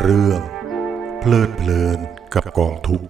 เรื่อง เพลิดเพลินกับกองทุกข์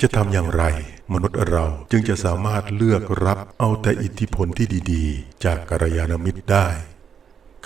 จะทำอย่างไร มนุษย์เราจึงจะสามารถเลือกรับเอาแต่อิทธิพลที่ดีๆ จากกัลยาณมิตรได้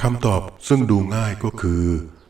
คำตอบซึ่งดูง่ายก็คือ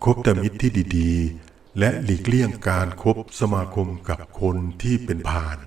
คบแต่มิตรที่ดีๆ และหลีกเลี่ยงการคบสมาคมกับคนที่เป็นผ่าน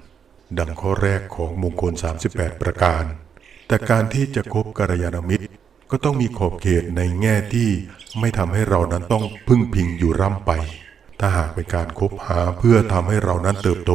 ดังข้อแรกของมงคล 38 ประการ แต่การที่จะคบกัลยาณมิตร ก็ต้องมีขอบเขตในแง่ที่ไม่ทำให้เรานั้นต้องพึ่งพิงอยู่ร่ำไป ถ้าหากเป็นการคบหาเพื่อทำให้เรานั้นเติบโต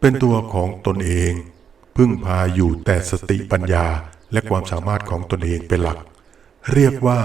เป็นตัวของตนเอง พึ่งพาอยู่แต่สติปัญญาและความสามารถของตนเองเป็นหลัก เรียกว่า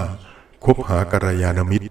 คบหากัลยาณมิตร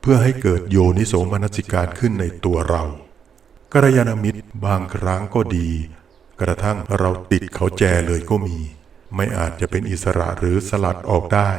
เพื่อให้เกิดโยนิโสมนสิการขึ้นในตัวเรากัลยาณมิตรบางครั้งก็ดี กระทั่งเราติดเขาแจเลยก็มี ไม่อาจจะเป็นอิสระหรือสลัดออกได้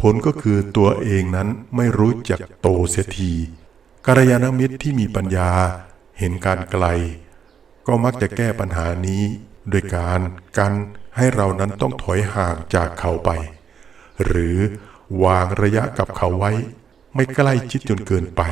ผลก็คือตัวเองนั้นไม่รู้จักโตเสียทีกัลยาณมิตรที่มีปัญญาเห็นการไกล ก็มักจะแก้ปัญหานี้ โดยการกันให้เรานั้นต้องถอยห่างจากเขาไป หรือวางระยะกับเขาไว้ ไม่ใกล้ชิดจนเกินไป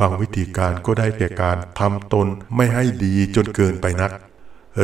บางวิธีการก็ได้แก่การทำตนไม่ให้ดีจนเกินไปนัก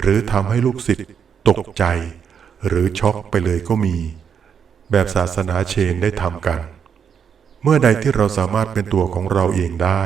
หรือทำให้ลูกศิษย์ตกใจ หรือช็อกไปเลยก็มี แบบศาสนาเชนได้ทำกัน เมื่อใดที่เราสามารถเป็นตัวของเราเองได้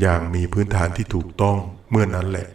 อย่างมีพื้นฐานที่ถูกต้องเมื่อนั้นแหละ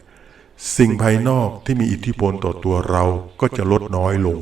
สิ่งภายนอกที่มีอิทธิพลต่อตัวเราก็จะลดน้อยลง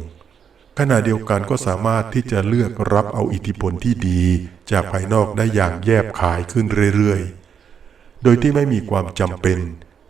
ขณะเดียวกันก็สามารถที่จะเลือกรับเอาอิทธิพลที่ดี จากภายนอกได้อย่างแยบขายขึ้นเรื่อยๆ โดยที่ไม่มีความจำเป็น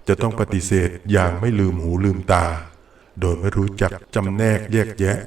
จะต้องปฏิเสธอย่างไม่ลืมหูลืมตา โดยไม่รู้จักจำแนกแยกแยะ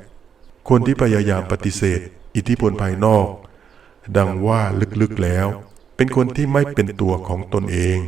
คนที่พยายามปฏิเสธ อิทธิพลภายนอก ดังว่าลึกๆแล้ว เป็นคนที่ไม่เป็นตัวของตนเอง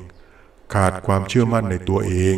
ขาดความเชื่อมั่นในตัวเอง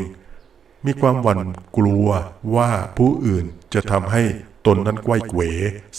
มีความหวั่นกลัวว่าผู้อื่นจะทำให้ตนนั้นไกว้เขว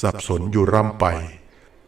สับสนอยู่ร่ำไป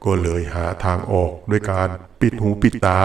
ก็เลยหาทางออกด้วยการปิดหูปิดตา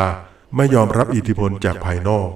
ไม่ยอมรับอิทธิพลจากภายนอก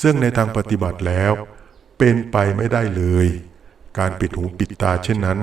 ซึ่งในทางปฏิบัติแล้ว เป็นไปไม่ได้เลย การปิดหูปิดตาเช่นนั้น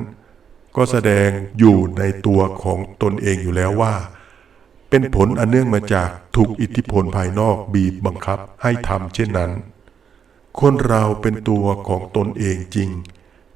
ก็แสดงอยู่ในตัวของตนเองอยู่แล้วว่า เป็นผลอันเนื่องมาจากถูกอิทธิพลภายนอกบีบบังคับให้ทำเช่นนั้น คนเราเป็นตัวของตนเองจริง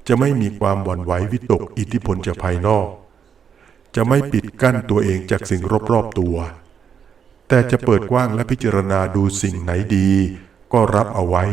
จะไม่มีความหวั่นไหววิตกอิทธิพลจากภายนอก จะไม่ปิดกั้นตัวเองจากสิ่งรอบๆตัว แต่จะเปิดกว้างและพิจารณาดูสิ่งไหนดี ก็รับเอาไว้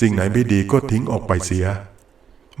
สิ่งไหนไม่ดีก็ทิ้งออกไปเสีย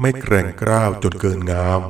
ไม่แกร่งกร้าวจนเกินงาม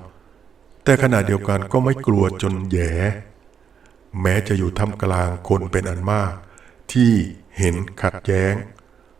แต่ขณะเดียวกันก็ไม่กลัวจนแย่แม้จะอยู่ท่ามกลางคนเป็นอันมาก ที่เห็นขัดแย้ง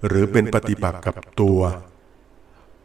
หรือเป็นปฏิปักษ์กับตัว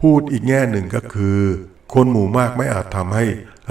พูดอีกแง่หนึ่งก็คือ คนหมู่มากไม่อาจทำให้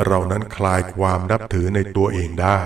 เรานั้นคลายความนับถือในตัวเองได้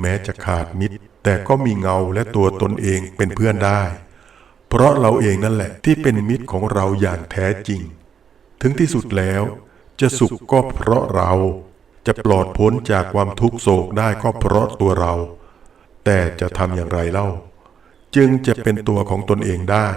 แม้จะขาดมิตร แต่ก็มีเงาและตัวตนเองเป็นเพื่อนได้ เพราะเราเองนั่นแหละที่เป็นมิตรของเราอย่างแท้จริง ถึงที่สุดแล้ว จะสุขก็เพราะเราจะปลอดพ้นจากความทุกข์โศกได้ก็เพราะตัวเรา แต่จะทำอย่างไรเล่า จึงจะเป็นตัวของตนเองได้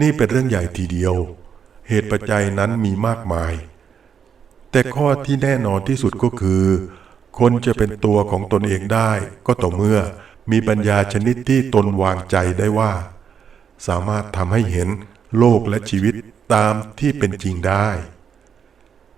นี่เป็นเรื่องใหญ่ทีเดียว เหตุปัจจัยนั้นมีมากมาย แต่ข้อที่แน่นอนที่สุดก็คือ คนจะเป็นตัวของตนเองได้ ก็ต่อเมื่อมีปัญญาชนิดที่ตนวางใจได้ว่า สามารถทำให้เห็นโลกและชีวิตตามที่เป็นจริงได้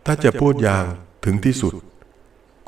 ถ้าจะพูดอย่างถึงที่สุด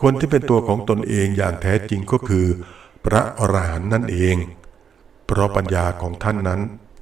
คนที่เป็นตัวของตนเองอย่างแท้จริงก็คือ พระอรหันต์นั่นเอง เพราะปัญญาของท่านนั้น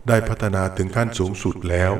ได้พัฒนาถึงขั้นสูงสุดแล้ว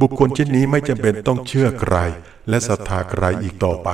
บุคคลเช่นนี้ไม่จำเป็นต้องเชื่อใคร และศรัทธาใครอีกต่อไป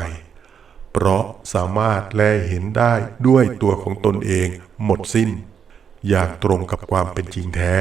เพราะสามารถแลเห็นได้ด้วยตัวของตนเองหมดสิ้น อย่างตรงกับความเป็นจริงแท้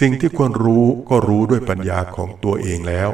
สิ่งที่ควรรู้ก็รู้ด้วยปัญญาของตัวเองแล้ว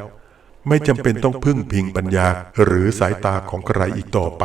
ไม่จำเป็นต้องพึ่งพิงปัญญาหรือสายตาของใครอีกต่อไป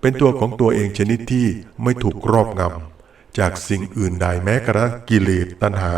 เป็นตัวของตัวเองชนิดที่ไม่ถูกครอบงำจากสิ่งอื่นใดแม้กระทั่งกิเลสตัณหา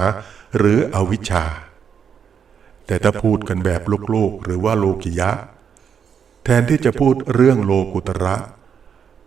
หรืออวิชชา แต่ถ้าพูดกันแบบโลกโลกหรือว่าโลกิยะ แทนที่จะพูดเรื่องโลกุตระ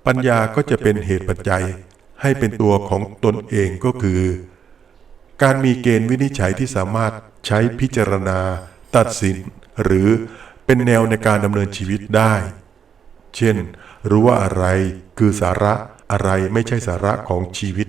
ปัญญาก็จะเป็นเหตุปัจจัย ให้เป็นตัวของตนเองก็คือ การมีเกณฑ์วินิจฉัยที่สามารถใช้พิจารณา ตัดสิน หรือเป็นแนวในการดำเนินชีวิตได้ เช่น รู้ว่าอะไรคือสาระอะไรไม่ใช่สาระของชีวิต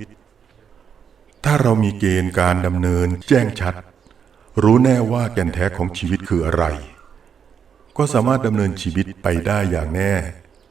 ถ้าเรามีเกณฑ์การดำเนินแจ้งชัด รู้แน่ว่าแก่นแท้ของชีวิตคืออะไร ก็สามารถดำเนินชีวิตไปได้อย่างแน่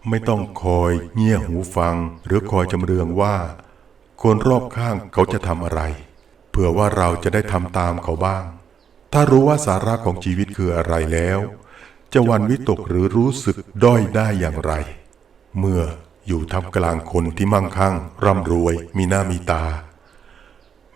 ไม่ต้องคอยเงี่ยหูฟัง หรือคอยจำเรืองว่า คนรอบข้างเขาจะทำอะไรเพื่อว่าเราจะได้ทำตามเขาบ้าง ถ้ารู้ว่าสาระของชีวิตคืออะไรแล้ว จะวันวิตกหรือรู้สึกด้อยได้อย่างไร เมื่ออยู่ท่ามกลางคนที่มั่งคั่ง ร่ำรวย มีหน้ามีตา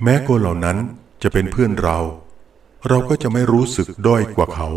แม้คนเหล่านั้นจะเป็นเพื่อนเรา เราก็จะไม่รู้สึกด้อยกว่าเขา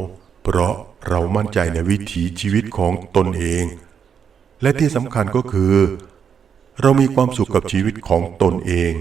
เพราะเรามั่นใจในวิถีชีวิตของตนเอง และที่สำคัญก็คือ เรามีความสุขกับชีวิตของตนเอง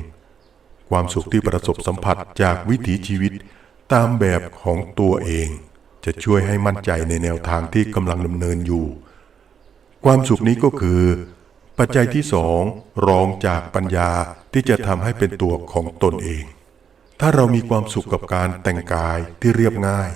ความสุขที่ประสบสัมผัสจากวิถีชีวิตตามแบบของตัวเอง จะช่วยให้มั่นใจในแนวทางที่กำลังดำเนินอยู่ ความสุขนี้ก็คือ ปัจจัยที่สองรองจากปัญญาที่จะทำให้เป็นตัวของตนเอง ถ้าเรามีความสุขกับการแต่งกายที่เรียบง่าย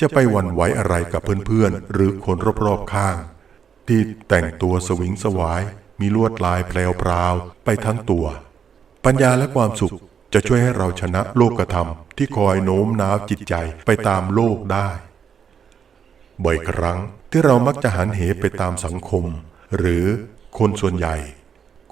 จะไปหวันไหวอะไรกับเพื่อนๆ หรือคนรอบๆข้าง ที่แต่งตัวสวิงสวาย มีลวดลายแพรวพราวไปทั้งตัว ปัญญาและความสุขจะช่วยให้เราชนะโลกธรรมที่คอยโน้มน้าวจิตใจไปตามโลกได้ บ่อยครั้งที่เรามักจะหันเหไปตามสังคม หรือคนส่วนใหญ่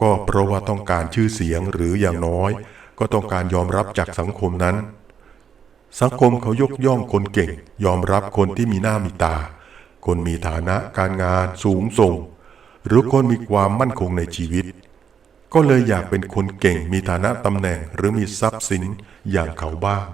ก็เพราะว่าต้องการชื่อเสียงหรืออย่างน้อย ก็ต้องการยอมรับจากสังคมนั้น สังคมเขายกย่องคนเก่ง ยอมรับคนที่มีหน้ามีตา คนมีฐานะการงานสูงส่ง หรือคนมีความมั่นคงในชีวิต ก็เลยอยากเป็นคนเก่งมีฐานะตำแหน่งหรือมีทรัพย์สินอย่างเขาบ้าง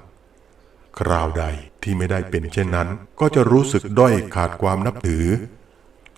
คราวใดที่ไม่ได้เป็นเช่นนั้น ก็จะรู้สึกด้อยขาดความนับถือ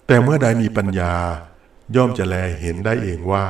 แต่เมื่อใดมีปัญญา ย่อมจะแลเห็นได้เองว่า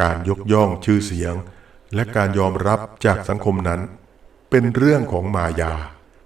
การยกย่องชื่อเสียง และการยอมรับจากสังคมนั้น เป็นเรื่องของมายา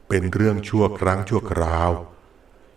เป็นเรื่องชั่วครั้งชั่วคราว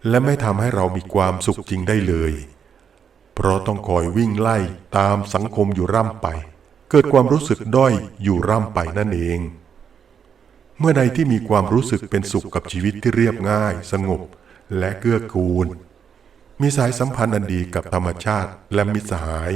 และไม่ทำให้เรามีความสุขจริงได้เลย เพราะต้องคอยวิ่งไล่ตามสังคมอยู่ร่ำไป เกิดความรู้สึกด้อยอยู่ร่ำไปนั่นเอง เมื่อใดที่มีความรู้สึกเป็นสุขกับชีวิตที่เรียบง่าย สงบ และเกื้อกูล มีสายสัมพันธ์อันดีกับธรรมชาติและมิตรสหาย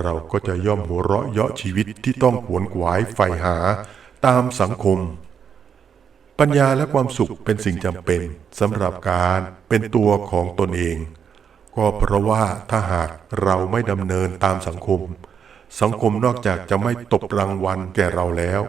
เราก็จะย่อมหัวเราะเยาะชีวิตที่ต้องขวนขวายใฝ่หาตามสังคม ปัญญาและความสุขเป็นสิ่งจำเป็นสำหรับการเป็นตัวของตนเอง ก็เพราะว่าถ้าหากเราไม่ดำเนินตามสังคม สังคมนอกจากจะไม่ตบรางวัลแก่เราแล้ว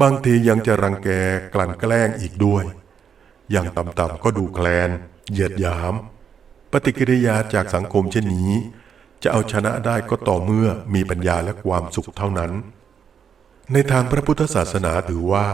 บางทียังจะรังแกกลั่นแกล้งอีกด้วย อย่างต่ำๆก็ดูแคลน เหยียดหยาม ปฏิกิริยาจากสังคมเช่นนี้ จะเอาชนะได้ก็ต่อเมื่อมีปัญญาและความสุขเท่านั้น ในทางพระพุทธศาสนาถือว่า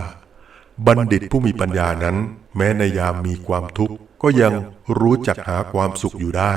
บัณฑิตผู้มีปัญญานั้น แม้ในยามมีความทุกข์ก็ยังรู้จักหาความสุขอยู่ได้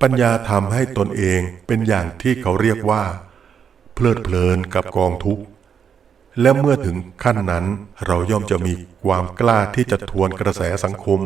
ปัญญาทำให้ตนเองเป็นอย่างที่เขาเรียกว่า เพลิดเพลินกับกองทุกข์ และเมื่อถึงขั้นนั้นเราย่อมจะมีความกล้าที่จะทวนกระแสสังคม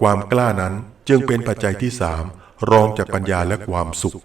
ความกล้านั้นจึงเป็นปัจจัยที่สามรองจากปัญญาและความสุข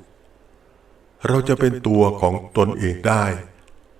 เราจะเป็นตัวของตนเองได้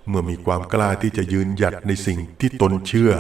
เมื่อมีความกล้าที่จะยืนหยัดในสิ่งที่ตนเชื่อ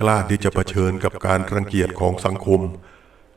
กล้าที่จะเผชิญกับการรังเกียจของสังคม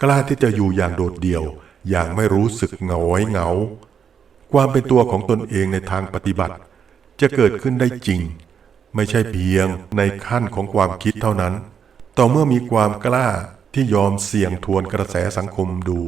กล้าที่จะอยู่อย่างโดดเดี่ยว อย่างไม่รู้สึกเหงาไว้เหงา ความเป็นตัวของตนเองในทางปฏิบัติ จะเกิดขึ้นได้จริง ไม่ใช่เพียงในขั้นของความคิดเท่านั้น ต่อเมื่อมีความกล้าที่ยอมเสี่ยงทวนกระแสสังคมดู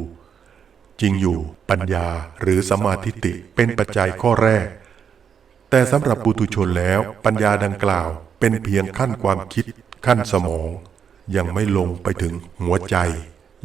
จริงอยู่ปัญญาหรือสมาธิติเป็นปัจจัยข้อแรก แต่สำหรับปุถุชนแล้วปัญญาดังกล่าวเป็นเพียงขั้นความคิดขั้นสมอง ยังไม่ลงไปถึงหัวใจ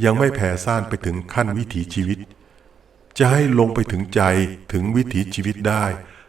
ยังไม่แผ่ซ่านไปถึงขั้นวิถีชีวิต จะให้ลงไปถึงใจถึงวิถีชีวิตได้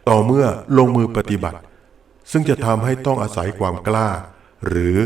ต่อเมื่อลงมือปฏิบัติ ซึ่งจะทำให้ต้องอาศัยความกล้า หรือ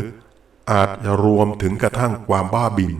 อาจรวมถึงกระทั่งความบ้าบิน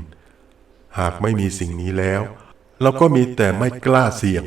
หากไม่มีสิ่งนี้แล้วเราก็มีแต่ไม่กล้าเสี่ยง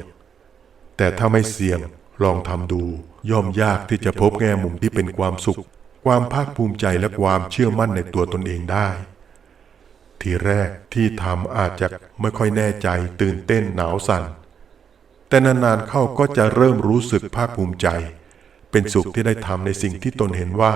แต่ถ้าไม่เสี่ยงลองทำดู ย่อมยากที่จะพบแง่มุมที่เป็นความสุข ความภาคภูมิใจและความเชื่อมั่นในตัวตนเองได้ ทีแรกที่ทำอาจจะไม่ค่อยแน่ใจตื่นเต้นหนาวสั่น แต่นานๆเข้าก็จะเริ่มรู้สึกภาคภูมิใจ เป็นสุขที่ได้ทำในสิ่งที่ตนเห็นว่า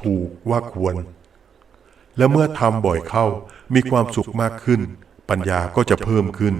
ถูกว่าควร และเมื่อทำบ่อยเข้ามีความสุขมากขึ้น ปัญญาก็จะเพิ่มขึ้น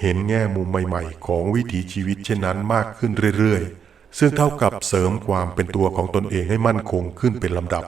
เห็นแง่มุมใหม่ ๆ ของวิถีชีวิตเช่นนั้นมากขึ้นเรื่อยๆ ซึ่งเท่ากับเสริมความเป็นตัวของตนเองให้มั่นคงขึ้นเป็นลำดับ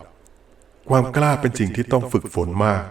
ความกล้าเป็นสิ่งที่ต้องฝึกฝนมาก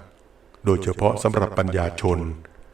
โดยเฉพาะสำหรับปัญญาชน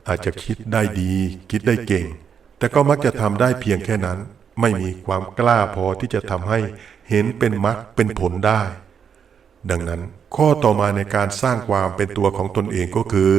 อาจจะคิดได้ดี คิดได้เก่ง แต่ก็มักจะทำได้เพียงแค่นั้น ไม่มีความกล้าพอที่จะทำให้เห็นเป็นมรรคเป็นผลได้ ดังนั้นข้อต่อมาในการสร้างความเป็นตัวของตนเองก็คือ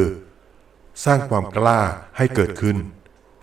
สร้างความกล้าให้เกิดขึ้น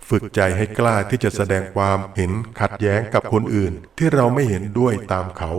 ฝึกใจให้กล้าที่จะแสดงความเห็นขัดแย้งกับคนอื่น ที่เราไม่เห็นด้วยตามเขา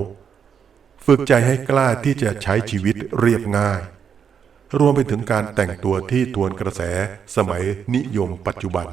ฝึกใจให้กล้าที่จะใช้ชีวิตเรียบง่าย รวมไปถึงการแต่งตัวที่ทวนกระแสสมัยนิยมปัจจุบัน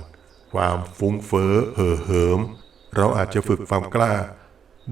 ความฟุ้งเฟ้อเห่อเหิม เราอาจจะฝึกความกล้า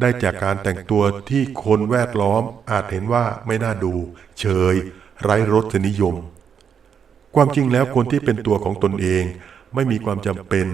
ได้จากการแต่งตัวที่คนแวดล้อมอาจเห็นว่าไม่น่าดู เฉย ไร้รสนิยม ความจริงแล้วคนที่เป็นตัวของตนเอง ไม่มีความจำเป็น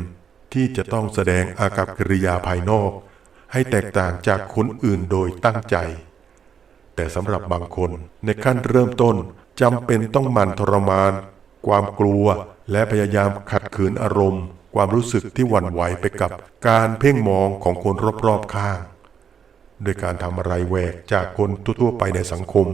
ที่จะต้องแสดงอากับกิริยาภายนอก ให้แตกต่างจากคนอื่นโดยตั้งใจ แต่สำหรับบางคนในขั้นเริ่มต้นจำเป็นต้องหมั่นทรมาน ความกลัวและพยายามขัดขืนอารมณ์ ความรู้สึกที่หวั่นไหวไปกับการเพ่งมองของคนรอบๆข้าง โดยการทำอะไรแหวกจากคนทั่วๆไปในสังคม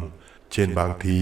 เช่นบางที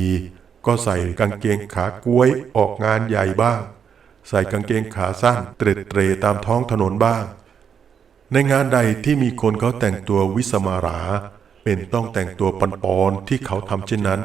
ก็ใส่กางเกงขากล้วยออกงานใหญ่บ้าง ใส่กางเกงขาสั้นเตร็ดเตรตามท้องถนนบ้าง ในงานใดที่มีคนเขาแต่งตัววิสมารา เป็นต้องแต่งตัวปอนๆที่เขาทำเช่นนั้น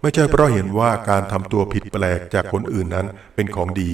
ไม่ใช่เพราะเห็นว่าการทำตัวผิดแปลกจากคนอื่นนั้นเป็นของดี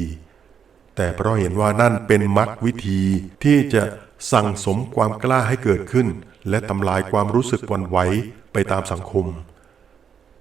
แต่เพราะเห็นว่านั่นเป็นมรรควิธีที่จะสั่งสมความกล้าให้เกิดขึ้น และทำลายความรู้สึกวันไหวไปตามสังคม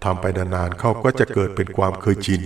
ทำไปนานๆเข้าก็จะเกิดเป็นความเคยชิน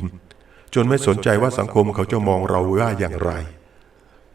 จนไม่สนใจว่าสังคมเขาจะมองเราว่าอย่างไร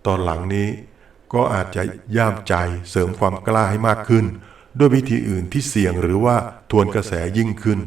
ตอนหลังนี้ก็อาจจะย่ามใจเสริมความกล้าให้มากขึ้น ด้วยวิธีอื่นที่เสี่ยงหรือว่าทวนกระแสยิ่งขึ้น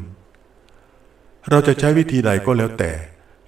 เราจะใช้วิธีใดก็แล้วแต่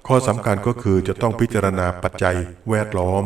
ข้อสำคัญก็คือจะต้องพิจารณาปัจจัยแวดล้อม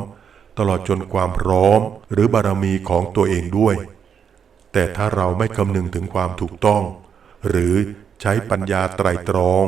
ตลอดจนความพร้อมหรือบารมีของตัวเองด้วย แต่ถ้าเราไม่คำนึงถึงความถูกต้อง หรือใช้ปัญญาไตรตรอง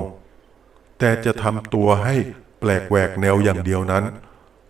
แต่จะทำตัวให้แปลกแหวกแนวอย่างเดียวนั้น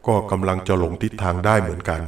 ก็กำลังจะหลงทิศทางได้เหมือนกัน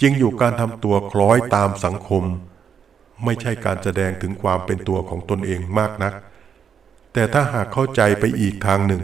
จริงอยู่การทำตัวคล้อยตามสังคม ไม่ใช่การแสดงถึงความเป็นตัวของตนเองมากนัก แต่ถ้าหากเข้าใจไปอีกทางหนึ่ง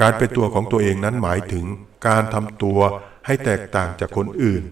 การเป็นตัวของตัวเองนั้นหมายถึงการทำตัวให้แตกต่างจากคนอื่น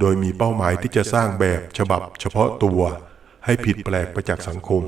โดยมีเป้าหมายที่จะสร้างแบบฉบับเฉพาะตัว ให้ผิดแปลกไปจากสังคม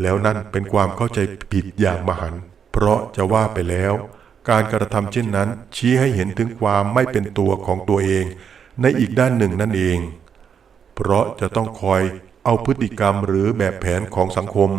แล้วนั่นเป็นความเข้าใจผิดอย่างมหันต์เพราะจะว่าไปแล้ว การกระทำเช่นนั้น ชี้ให้เห็นถึงความไม่เป็นตัวของตัวเอง ในอีกด้านหนึ่งนั่นเอง เพราะจะต้องคอยเอาพฤติกรรมหรือแบบแผนของสังคม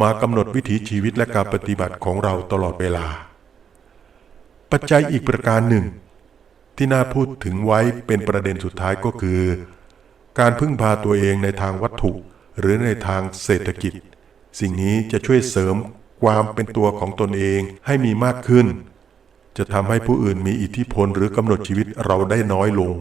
มากำหนดวิถีชีวิตและการปฏิบัติของเราตลอดเวลา ปัจจัยอีกประการหนึ่ง ที่น่าพูดถึงไว้เป็นประเด็นสุดท้ายก็คือ การพึ่งพาตัวเองในทางวัตถุ หรือในทางเศรษฐกิจ สิ่งนี้จะช่วยเสริมความเป็นตัวของตนเองให้มีมากขึ้น จะทำให้ผู้อื่นมีอิทธิพลหรือกำหนดชีวิตเราได้น้อยลง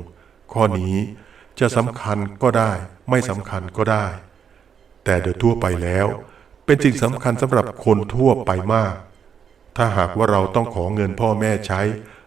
ข้อนี้จะสำคัญก็ได้ไม่สำคัญก็ได้ แต่โดยทั่วไปแล้ว เป็นสิ่งสำคัญสำหรับคนทั่วไปมาก ถ้าหากว่าเราต้องขอเงินพ่อแม่ใช้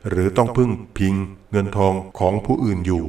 หรือต้องพึ่งพิงเงินทองของผู้อื่นอยู่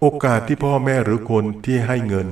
โอกาสที่พ่อแม่หรือคนที่ให้เงิน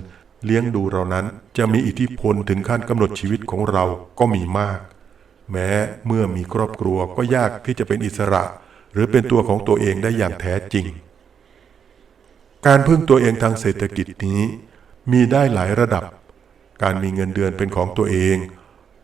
เลี้ยงดูเรานั้นจะมีอิทธิพลถึงขั้นกำหนดชีวิตของเราก็มีมาก แม้เมื่อมีครอบครัวก็ยากที่จะเป็นอิสระ หรือเป็นตัวของตัวเองได้อย่างแท้จริง การพึ่งตัวเองทางเศรษฐกิจนี้ มีได้หลายระดับ การมีเงินเดือนเป็นของตัวเอง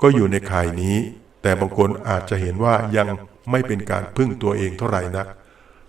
ก็อยู่ในข่ายนี้ แต่บางคนอาจจะเห็นว่ายังไม่เป็นการพึ่งตัวเองเท่าไหร่นัก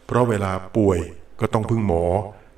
เพราะเวลาป่วยก็ต้องพึ่งหมอ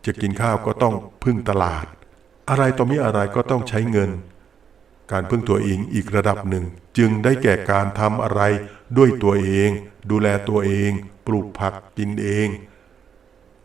จะกินข้าวก็ต้องพึ่งตลาด อะไรต่อมีอะไรก็ต้องใช้เงิน การพึ่งตัวเองอีกระดับหนึ่ง จึงได้แก่การทำอะไรด้วยตัวเอง ดูแลตัวเอง ปลูกผักกินเอง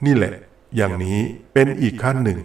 นี่แหละ อย่างนี้เป็นอีกขั้นหนึ่ง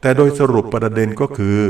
แต่โดยสรุปประเด็นก็คือ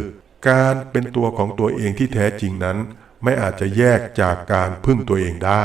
การเป็นตัวของตัวเองที่แท้จริงนั้น ไม่อาจจะแยกจากการพึ่งตัวเองได้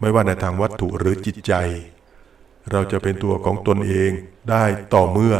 ไม่ว่าในทางวัตถุหรือจิตใจ เราจะเป็นตัวของตนเองได้ต่อเมื่อ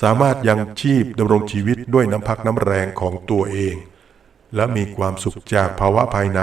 สามารถยังชีพดำรงชีวิตด้วยน้ำพักน้ำแรงของตัวเอง และมีความสุขจากภาวะภายใน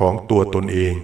ของตัวตนเอง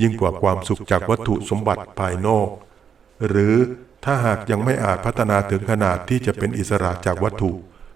ยิ่งกว่าความสุขจากวัตถุสมบัติภายนอก หรือถ้าหากยังไม่อาจพัฒนาถึงขนาดที่จะเป็นอิสระจากวัตถุ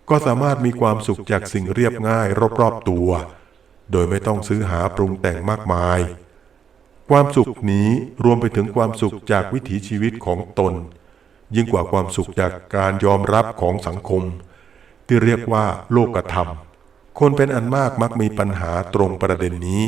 ก็สามารถมีความสุขจากสิ่งเรียบง่ายรอบๆตัว โดยไม่ต้องซื้อหาปรุงแต่งมากมาย ความสุขนี้รวมไปถึงความสุขจากวิถีชีวิตของตน ยิ่งกว่าความสุขจากการยอมรับของสังคม ที่เรียกว่าโลกธรรม คนเป็นอันมากมักมีปัญหาตรงประเด็นนี้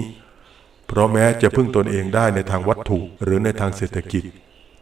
เพราะแม้จะพึ่งตนเองได้ในทางวัตถุหรือในทางเศรษฐกิจ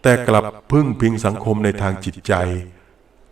แต่กลับพึ่งพิงสังคมในทางจิตใจ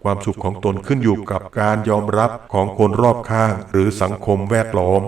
ความสุขของตนขึ้นอยู่กับการยอมรับของคนรอบข้างหรือสังคมแวดล้อม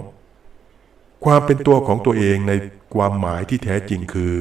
ความเป็นตัวของตัวเองในความหมายที่แท้จริงคือ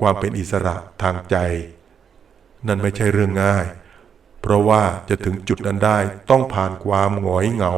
ความเป็นอิสระทางใจ นั่นไม่ใช่เรื่องง่าย เพราะว่าจะถึงจุดนั้นได้ต้องผ่านความหงอยเหงา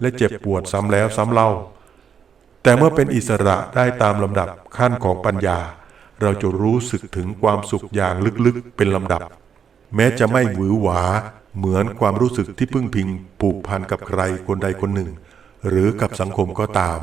และเจ็บปวดซ้ำแล้วซ้ำเล่า แต่เมื่อเป็นอิสระได้ตามลำดับขั้นของปัญญา เราจะรู้สึกถึงความสุขอย่างลึกๆเป็นลำดับ แม้จะไม่หวือหวาเหมือนความรู้สึกที่พึ่งพิงผูกพันกับใครคนใดคนหนึ่ง หรือกับสังคมก็ตาม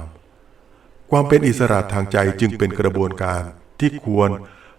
ความเป็นอิสระทางใจจึงเป็นกระบวนการที่ควร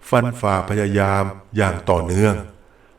ฟันฝ่าพยายามอย่างต่อเนื่อง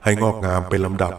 ให้งอกงามเป็นลำดับ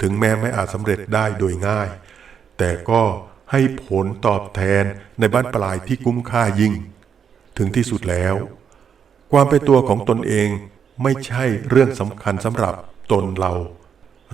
ถึงแม้ไม่อาจสำเร็จได้โดยง่าย แต่ก็ให้ผลตอบแทนในบ้านปลายที่คุ้มค่ายิ่ง ถึงที่สุดแล้ว ความเป็นตัวของตนเองไม่ใช่เรื่องสำคัญสำหรับตนเรา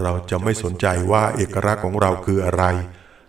เราจะไม่สนใจว่าเอกลักษณ์ของเราคืออะไร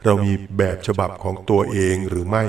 เรามีแบบฉบับของตัวเองหรือไม่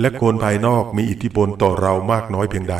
และคนภายนอกมีอิทธิพลต่อเรามากน้อยเพียงใด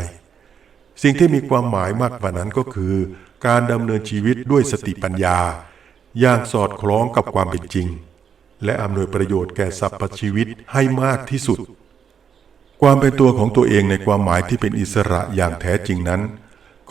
สิ่งที่มีความหมายมากกว่านั้นก็คือ การดำเนินชีวิตด้วยสติปัญญา อย่างสอดคล้องกับความเป็นจริง และอำนวยประโยชน์แก่สรรพชีวิตให้มากที่สุด ความเป็นตัวของตัวเองในความหมายที่เป็นอิสระอย่างแท้จริงนั้น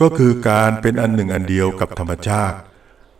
ก็คือการเป็นอันหนึ่งอันเดียวกับธรรมชาติ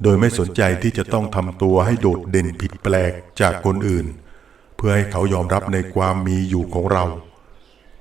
โดยไม่สนใจที่จะต้องทำตัวให้โดดเด่นผิดแปลกจากคนอื่น เพื่อให้เขายอมรับในความมีอยู่ของเรา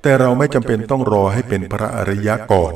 แต่เราไม่จำเป็นต้องรอให้เป็นพระอริยะก่อน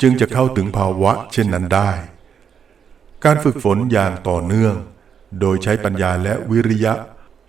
จึงจะเข้าถึงภาวะเช่นนั้นได้ การฝึกฝนอย่างต่อเนื่อง โดยใช้ปัญญาและวิริยะ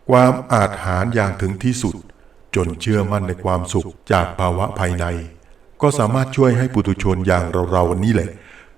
ความอาจหารอย่างถึงที่สุด จนเชื่อมั่นในความสุขจากภาวะภายใน ก็สามารถช่วยให้ปุถุชนอย่างเราๆนี่แหละ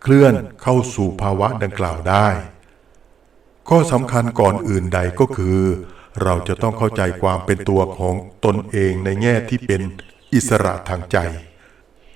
เคลื่อนเข้าสู่ภาวะดังกล่าวได้ ข้อสำคัญก่อนอื่นใดก็คือ เราจะต้องเข้าใจความเป็นตัวของตนเองในแง่ที่เป็น อิสระทางใจ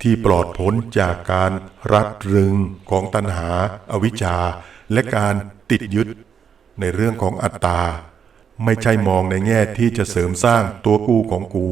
ที่ปลอดพ้นจากการรัดรึงของตัณหาอาวิชชา และการติดยึดในเรื่องของอัตตา ไม่ใช่มองในแง่ที่จะเสริมสร้างตัวกูของกู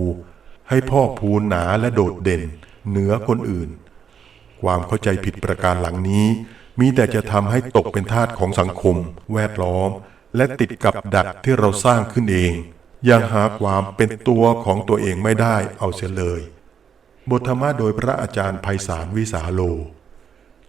ให้พ่อพูนหนาและโดดเด่น เหนือคนอื่น ความเข้าใจผิดประการหลังนี้ มีแต่จะทำให้ตกเป็นทาสของสังคม แวดล้อม และติดกับดักที่เราสร้างขึ้นเอง ยังหาความเป็นตัวของตัวเองไม่ได้เอาเสียเลย บทธรรมะโดยพระอาจารย์ไพศาลวิสาโล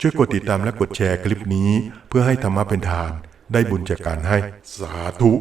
ช่วยกดติดตามและกดแชร์คลิปนี้ เพื่อให้ธรรมะเป็นทาน ได้บุญจากการให้สาธุ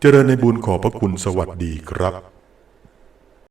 เจริญในบุญขอบพระคุณสวัสดีครับ